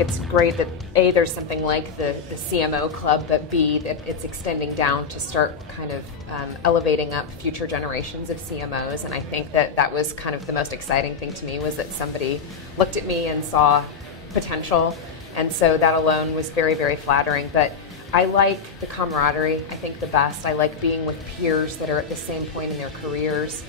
it's great that A, there's something like the, the CMO club, but B, that it's extending down to start kind of um, elevating up future generations of CMOs. And I think that that was kind of the most exciting thing to me was that somebody looked at me and saw potential. And so that alone was very, very flattering. But I like the camaraderie, I think the best. I like being with peers that are at the same point in their careers.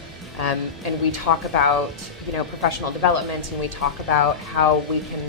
Um, and we talk about, you know, professional development and we talk about how we can,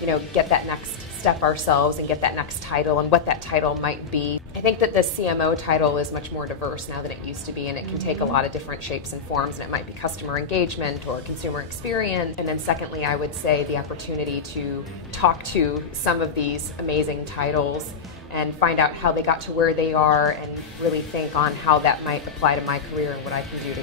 you know, get that next step ourselves and get that next title and what that title might be. I think that the CMO title is much more diverse now than it used to be, and it can take a mm-hmm. lot of different shapes and forms, and it might be customer engagement or consumer experience. And then, secondly, I would say the opportunity to talk to some of these amazing titles and find out how they got to where they are and really think on how that might apply to my career and what I can do to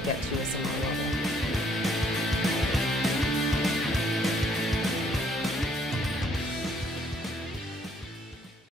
get to a similar